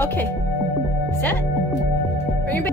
Okay, set, bring back.